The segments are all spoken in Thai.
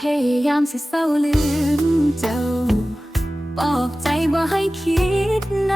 สิเศร้าลืมเจ้าบอกใจว่าให้คิดน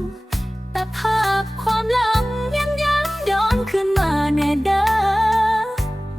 ำแต่ภาพความหลังยังย้ำย้อนขึ้นมาแน่เด้อ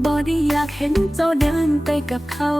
บอได้อยากเห็นเจ้าเดินไปกับเขา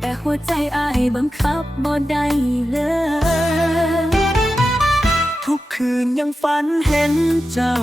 แต่หัวใจอายบังคับบ่ได้เลย ทุกคืนยังฝันเห็นเจ้า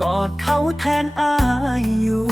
กอดเขาแทนอายอยู่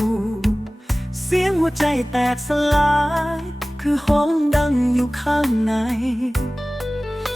วใจแตกสลาย คือห้องดังอยู่ข้างใน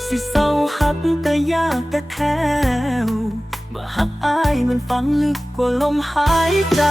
สิเศร้าหักแต่ยากแต่แท้วมาหักอายมันฝังลึกกว่าลมหายใจ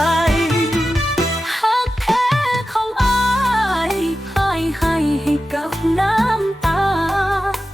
หักแท้ของอายให้ให้ให้กับน้ำตา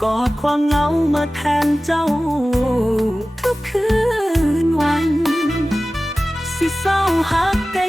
กอดความเหงามาแทนเจ้า ทุกคืนวัน สิเศร้าหักแต่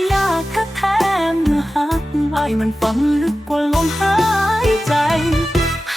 มันฝังลึกกว่าลมหายใจ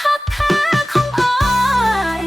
หักแท้ของอาย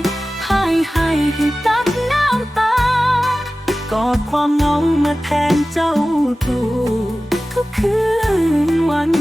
ให้ให้ให้กับน้ำตากอดความเหงามาแทนเจ้าตูทุกคืนวัน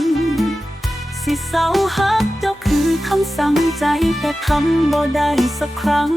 สิเศร้าหักเจ้าคือคำสั่งใจแต่ทำบ่ได้สักครั้ง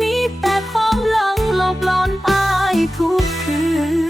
มีแต่ความหลังหลบหลอนอายทุกคืน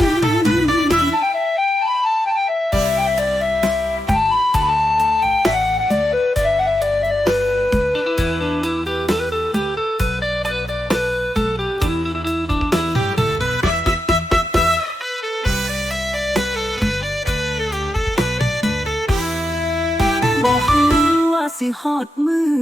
สิฮอดมือ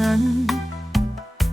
นั้น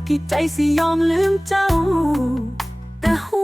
ที่ใจสิยอมลืมเจ้า แต่หั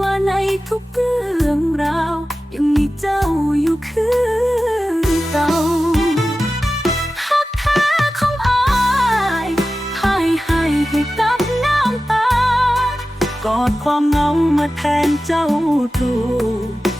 วาในทุกเรื่องราว ยังมีเจ้าอยู่คือเก่าหักแท้ของอายให้ให้ให้กับน้ำตากอดความเหงามาแทนเจ้าตู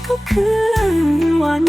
ทุกคืนวัน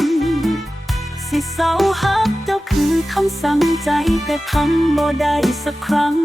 สิเศร้าหักเจ้า คือคำสั่งใจแต่ทำบ่ได้สักครั้ง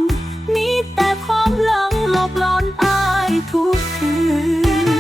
มีแต่ความหลังหลบหลอนอายทุกคืน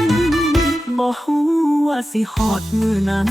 บ่ฮู้ว่าสิหอดมือนั้น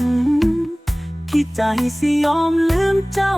ที่ใจสิยอมลืมเจ้า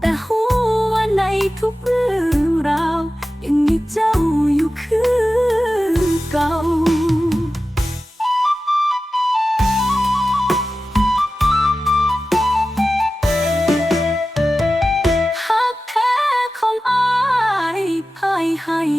แต่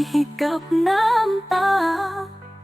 ให้กับน้ำตา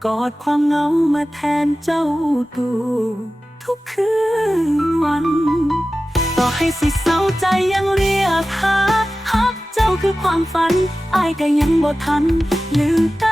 กอดความเหงามาแทนเจ้าตูทุกคืนวัน ต่อให้สิเศร้าใจยังเรียกหาฮักเจ้าคือความฝันอายก็ยังบ่ทันลืมตา